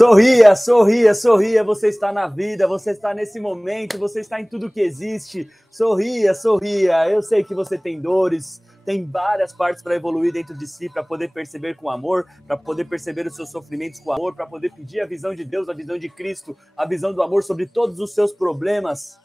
Sorria, sorria, sorria. Você está na vida, você está nesse momento, você está em tudo que existe. Sorria, sorria. Eu sei que você tem dores, tem várias partes para evoluir dentro de si, para poder perceber com amor, para poder perceber os seus sofrimentos com amor, para poder pedir a visão de Deus, a visão de Cristo, a visão do amor sobre todos os seus problemas.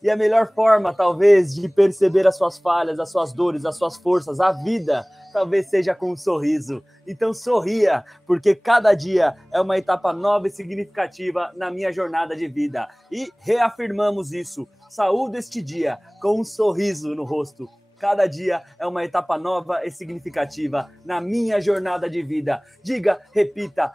E a melhor forma, talvez, de perceber as suas falhas, as suas dores, as suas forças, a vida, talvez seja com um sorriso. Então sorria, porque cada dia é uma etapa nova e significativa na minha jornada de vida. E reafirmamos isso. Saúde este dia com um sorriso no rosto. Cada dia é uma etapa nova e significativa na minha jornada de vida. Diga, repita,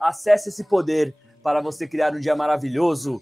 acesse esse poder para você criar um dia maravilhoso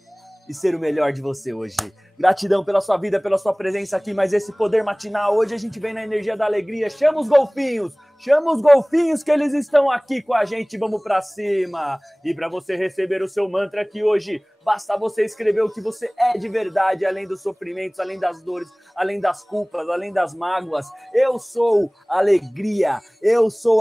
e ser o melhor de você hoje. Gratidão pela sua vida, pela sua presença aqui, mas esse poder matinal, hoje a gente vem na energia da alegria. Chama os golfinhos, chama os golfinhos que eles estão aqui com a gente, vamos para cima. E para você receber o seu mantra aqui hoje, basta você escrever o que você é de verdade, além dos sofrimentos, além das dores, além das culpas, além das mágoas. Eu sou alegria, eu sou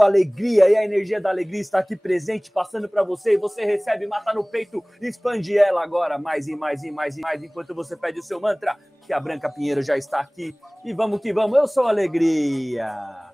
alegria e a energia da alegria está aqui presente, passando para você e você recebe, mata no peito, expande ela agora mais e mais e mais e mais, enquanto você pede o seu mantra, que a Branca Pinheiro já está aqui. E vamos que vamos, eu sou alegria.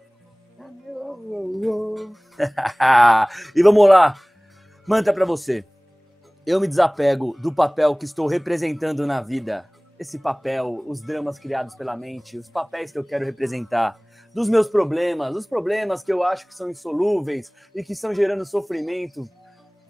e vamos lá. Mantra para você. Eu me desapego do papel que estou representando na vida. Esse papel, os dramas criados pela mente, os papéis que eu quero representar, dos meus problemas, os problemas que eu acho que são insolúveis e que estão gerando sofrimento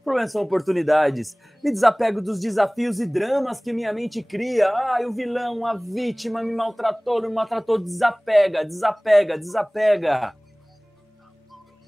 problemas são oportunidades. Me desapego dos desafios e dramas que minha mente cria. Ah, o vilão, a vítima me maltratou, me maltratou. Desapega, desapega, desapega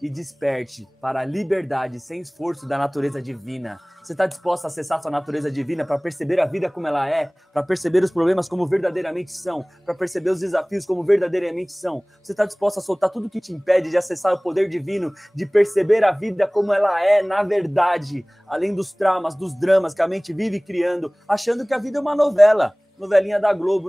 e desperte para a liberdade sem esforço da natureza divina. Você está disposto a acessar sua natureza divina para perceber a vida como ela é, para perceber os problemas como verdadeiramente são, para perceber os desafios como verdadeiramente são? Você está disposto a soltar tudo que te impede de acessar o poder divino, de perceber a vida como ela é na verdade, além dos traumas, dos dramas que a mente vive criando, achando que a vida é uma novela? novelinha da Globo.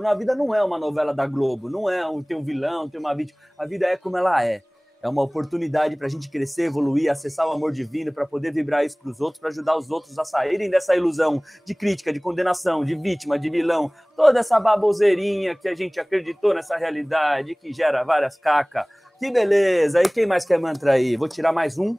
Na vida não é uma novela da Globo, não é um, tem um vilão, tem uma vítima. A vida é como ela é é uma oportunidade para a gente crescer, evoluir, acessar o amor divino, para poder vibrar isso para os outros, para ajudar os outros a saírem dessa ilusão de crítica, de condenação, de vítima, de vilão, toda essa baboseirinha que a gente acreditou nessa realidade, que gera várias cacas. Que beleza! E quem mais quer mantra aí? Vou tirar mais um.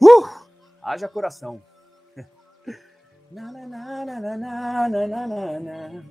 Uh! Haja coração. na, na, na, na, na, na, na, na, na,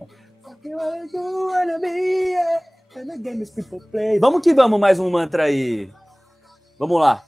na. Vamos que vamos mais um mantra aí. Vamos lá.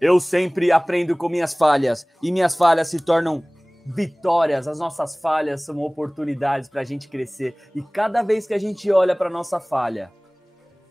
Eu sempre aprendo com minhas falhas e minhas falhas se tornam vitórias. As nossas falhas são oportunidades para a gente crescer. E cada vez que a gente olha para nossa falha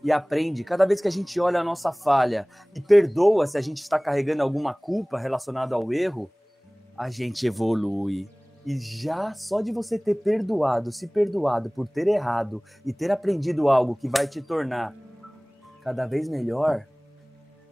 e aprende, cada vez que a gente olha a nossa falha e perdoa se a gente está carregando alguma culpa relacionada ao erro, a gente evolui. E já só de você ter perdoado, se perdoado por ter errado e ter aprendido algo que vai te tornar cada vez melhor,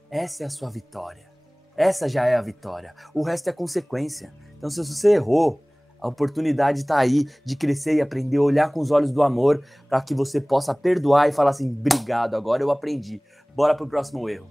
essa é a sua vitória. Essa já é a vitória. O resto é consequência. Então, se você errou, a oportunidade está aí de crescer e aprender olhar com os olhos do amor para que você possa perdoar e falar assim: obrigado, agora eu aprendi. Bora para o próximo erro.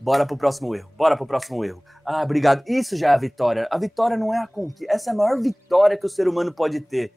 Bora pro próximo erro. Bora pro próximo erro. Ah, obrigado. Isso já é a vitória. A vitória não é a conquista. Essa é a maior vitória que o ser humano pode ter.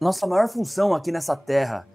Nossa maior função aqui nessa terra,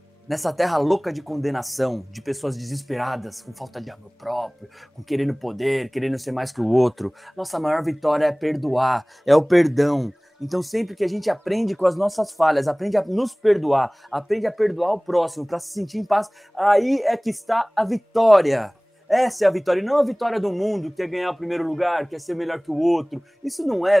nessa terra louca de condenação, de pessoas desesperadas, com falta de amor próprio, com querendo poder, querendo ser mais que o outro. Nossa maior vitória é perdoar, é o perdão, então, sempre que a gente aprende com as nossas falhas, aprende a nos perdoar, aprende a perdoar o próximo para se sentir em paz, aí é que está a vitória. Essa é a vitória, e não a vitória do mundo, que é ganhar o primeiro lugar, que é ser melhor que o outro. Isso não é,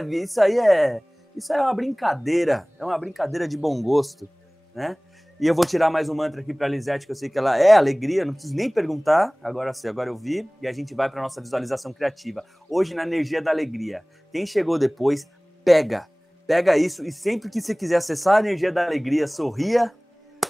isso aí é, isso é uma brincadeira, é uma brincadeira de bom gosto, né? E eu vou tirar mais um mantra aqui para a Lisete, que eu sei que ela é alegria, não preciso nem perguntar, agora sim, agora eu vi, e a gente vai para nossa visualização criativa. Hoje na energia da alegria. Quem chegou depois, pega, Pega isso e sempre que você quiser acessar a energia da alegria, sorria,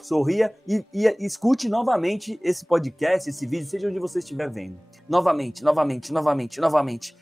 sorria e, e, escute novamente esse podcast, esse vídeo, seja onde você estiver vendo. Novamente, novamente, novamente, novamente.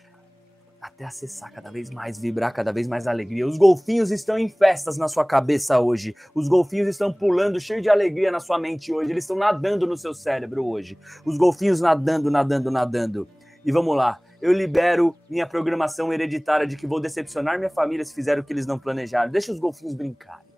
Até acessar cada vez mais, vibrar cada vez mais alegria. Os golfinhos estão em festas na sua cabeça hoje. Os golfinhos estão pulando, cheio de alegria na sua mente hoje. Eles estão nadando no seu cérebro hoje. Os golfinhos nadando, nadando, nadando. E vamos lá. Eu libero minha programação hereditária de que vou decepcionar minha família se fizer o que eles não planejaram. Deixa os golfinhos brincarem.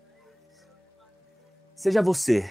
Seja você.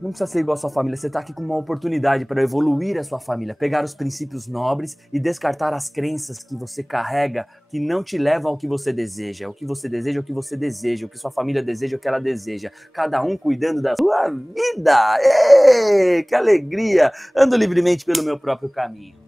Não precisa ser igual a sua família. Você está aqui com uma oportunidade para evoluir a sua família, pegar os princípios nobres e descartar as crenças que você carrega que não te levam ao que você deseja. O que você deseja, o que você deseja, o que sua família deseja, o que ela deseja. Cada um cuidando da sua vida. Ei, que alegria! Ando livremente pelo meu próprio caminho.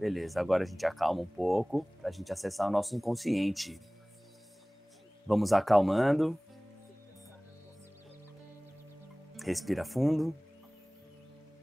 Beleza, agora a gente acalma um pouco para a gente acessar o nosso inconsciente. Vamos acalmando. Respira fundo,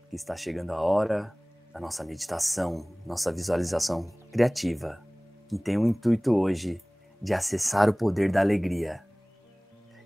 que está chegando a hora da nossa meditação, nossa visualização criativa, que tem o intuito hoje de acessar o poder da alegria.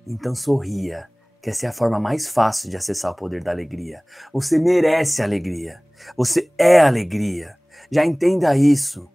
Então sorria, que essa é a forma mais fácil de acessar o poder da alegria. Você merece alegria. Você é alegria. Já entenda isso.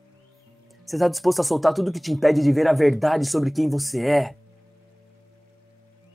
Você está disposto a soltar tudo que te impede de ver a verdade sobre quem você é?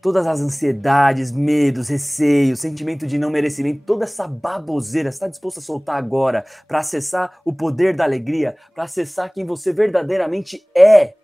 todas as ansiedades, medos, receios, sentimento de não merecimento, toda essa baboseira, está disposto a soltar agora para acessar o poder da alegria, para acessar quem você verdadeiramente é?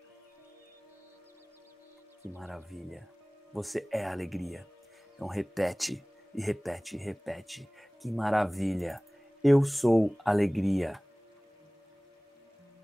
Que maravilha! Você é alegria. Então repete e repete e repete. Que maravilha! Eu sou alegria.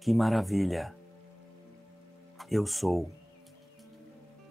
Que maravilha! Eu sou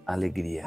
alegria.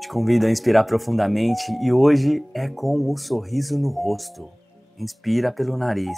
Te convido a inspirar profundamente e hoje é com o sorriso no rosto. Inspira pelo nariz.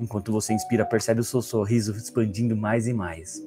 Enquanto você inspira, percebe o seu sorriso expandindo mais e mais.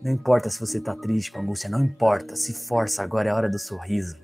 Não importa se você está triste, com angústia, não importa. Se força, agora é a hora do sorriso.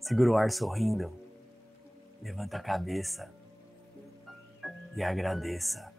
Segura o ar sorrindo. Levanta a cabeça e agradeça.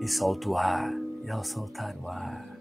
E solta o ar. E ao soltar o ar,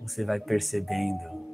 você vai percebendo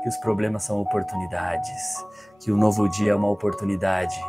que os problemas são oportunidades, que o novo dia é uma oportunidade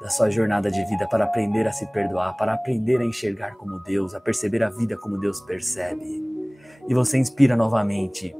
da sua jornada de vida para aprender a se perdoar, para aprender a enxergar como Deus, a perceber a vida como Deus percebe. E você inspira novamente.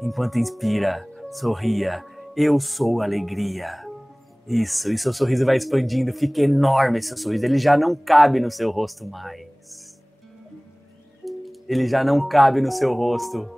Enquanto inspira, sorria. Eu sou alegria. Isso, e seu sorriso vai expandindo, fica enorme esse sorriso, ele já não cabe no seu rosto mais. Ele já não cabe no seu rosto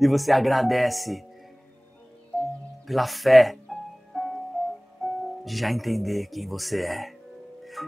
e você agradece pela fé de já entender quem você é.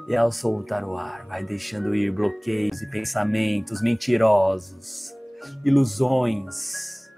E ao soltar o ar, vai deixando ir bloqueios e pensamentos mentirosos, ilusões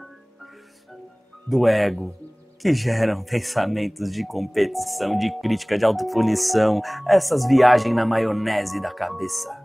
do ego que geram pensamentos de competição, de crítica, de autopunição, essas viagens na maionese da cabeça.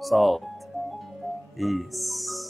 Solta. Isso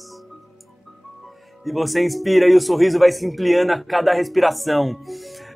e você inspira e o sorriso vai se ampliando a cada respiração.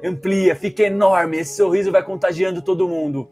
Amplia, fica enorme, esse sorriso vai contagiando todo mundo.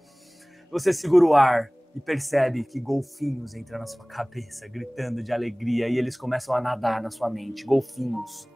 Você segura o ar e percebe que golfinhos entram na sua cabeça, gritando de alegria, e eles começam a nadar na sua mente. Golfinhos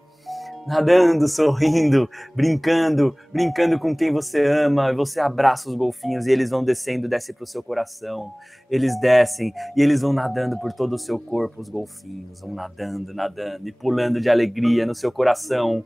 nadando, sorrindo, brincando, brincando com quem você ama. Você abraça os golfinhos e eles vão descendo, desce para o seu coração. Eles descem e eles vão nadando por todo o seu corpo. Os golfinhos vão nadando, nadando e pulando de alegria no seu coração,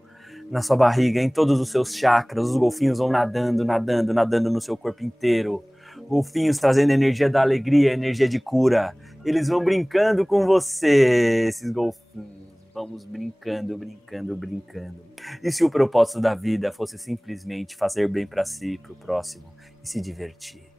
na sua barriga, em todos os seus chakras. Os golfinhos vão nadando, nadando, nadando no seu corpo inteiro. Golfinhos trazendo energia da alegria, energia de cura. Eles vão brincando com você, esses golfinhos vamos brincando, brincando, brincando. E se o propósito da vida fosse simplesmente fazer bem para si, para o próximo e se divertir?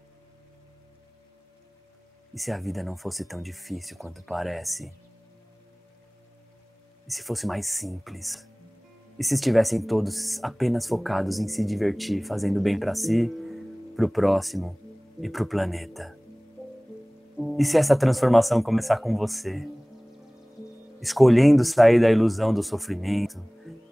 E se a vida não fosse tão difícil quanto parece? E se fosse mais simples? E se estivessem todos apenas focados em se divertir, fazendo bem para si, para o próximo e para o planeta? E se essa transformação começar com você? Escolhendo sair da ilusão do sofrimento,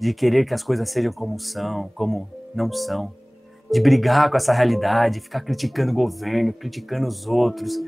de querer que as coisas sejam como são, como não são, de brigar com essa realidade, ficar criticando o governo, criticando os outros.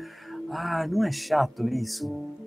Ah, não é chato isso?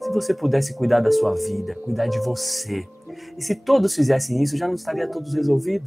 Se você pudesse cuidar da sua vida, cuidar de você, e se todos fizessem isso, já não estaria todos resolvido?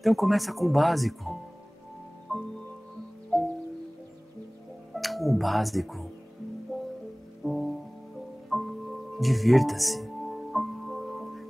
Então começa com o básico. O básico. Divirta-se.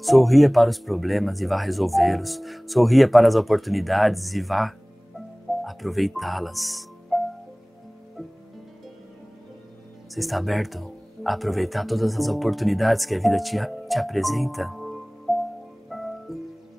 Sorria para os problemas e vá resolvê-los. Sorria para as oportunidades e vá aproveitá-las. Você está aberto a aproveitar todas as oportunidades que a vida te, te apresenta?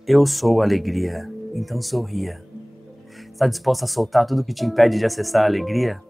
Eu sou alegria, então sorria. Está disposto a soltar tudo que te impede de acessar a alegria?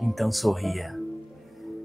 Então sorria.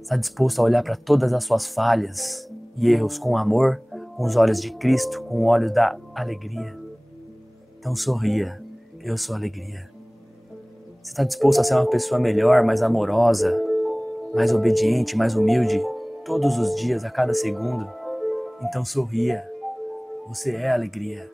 Está disposto a olhar para todas as suas falhas e erros com amor, com os olhos de Cristo, com o olho da alegria? Então sorria. Eu sou alegria. Você está disposto a ser uma pessoa melhor, mais amorosa, mais obediente, mais humilde, todos os dias, a cada segundo? Então sorria. Você é alegria.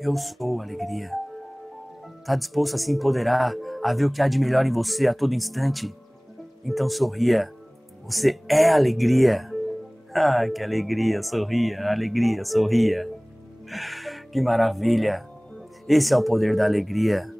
Eu sou alegria. Está disposto a se empoderar, a ver o que há de melhor em você a todo instante? Então sorria. Você é alegria. Ah, que alegria, sorria, alegria, sorria. Que maravilha. Esse é o poder da alegria.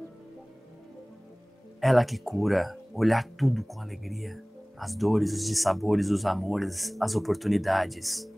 Ela que cura, olhar tudo com alegria, as dores, os dissabores, os amores, as oportunidades.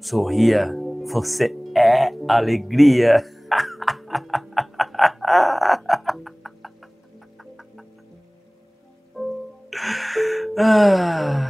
Sorria, você é alegria. ah,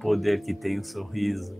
poder que tem o sorriso,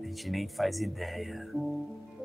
a gente nem faz ideia.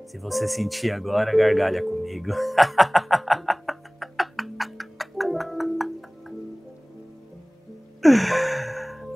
Se você sentir agora, gargalha comigo.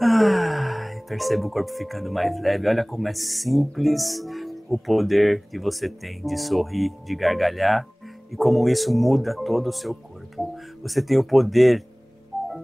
Ai, perceba o corpo ficando mais leve. Olha como é simples o poder que você tem de sorrir, de gargalhar e como isso muda todo o seu corpo. Você tem o poder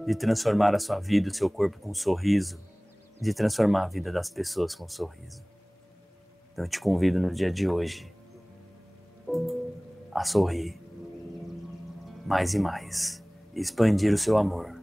de transformar a sua vida, o seu corpo com um sorriso, de transformar a vida das pessoas com um sorriso. Então eu te convido no dia de hoje a sorrir mais e mais, e expandir o seu amor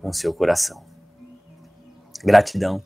com o seu coração. Gratidão,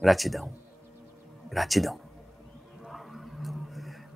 gratidão, gratidão.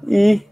E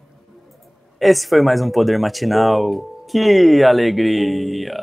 esse foi mais um Poder Matinal. Que alegria!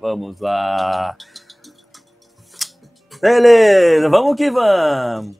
Vamos lá. Beleza, vamos que vamos.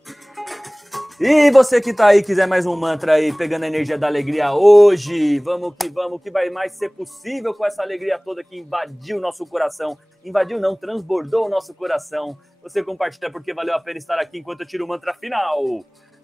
E você que tá aí, quiser mais um mantra aí, pegando a energia da alegria hoje, vamos que vamos, que vai mais ser possível com essa alegria toda que invadiu o nosso coração. Invadiu não, transbordou o nosso coração. Você compartilha porque valeu a pena estar aqui enquanto eu tiro o mantra final.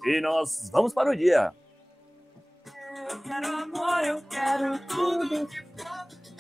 E nós vamos para o dia. Eu quero amor, eu quero tudo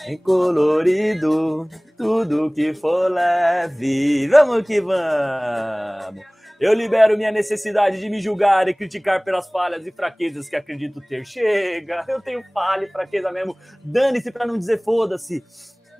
em colorido, tudo que for leve. Vamos que vamos. Eu libero minha necessidade de me julgar e criticar pelas falhas e fraquezas que acredito ter. Chega, eu tenho falha e fraqueza mesmo. Dane-se para não dizer foda-se.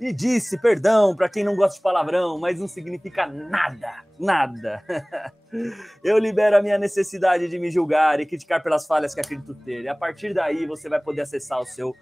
E disse perdão para quem não gosta de palavrão, mas não significa nada, nada. Eu libero a minha necessidade de me julgar e criticar pelas falhas que acredito ter. E a partir daí você vai poder acessar o seu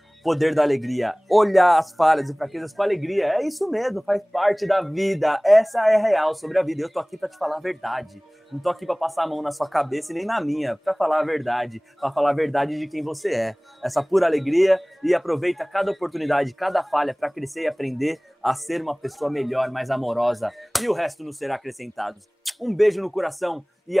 poder da alegria, olhar as falhas e fraquezas com alegria. É isso mesmo, faz parte da vida. Essa é real sobre a vida. Eu tô aqui para te falar a verdade. Não tô aqui para passar a mão na sua cabeça e nem na minha, para falar a verdade, para falar a verdade de quem você é. Essa pura alegria e aproveita cada oportunidade, cada falha para crescer e aprender a ser uma pessoa melhor, mais amorosa e o resto nos será acrescentado. Um beijo no coração e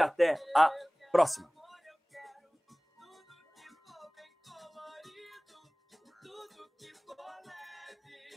até a próxima.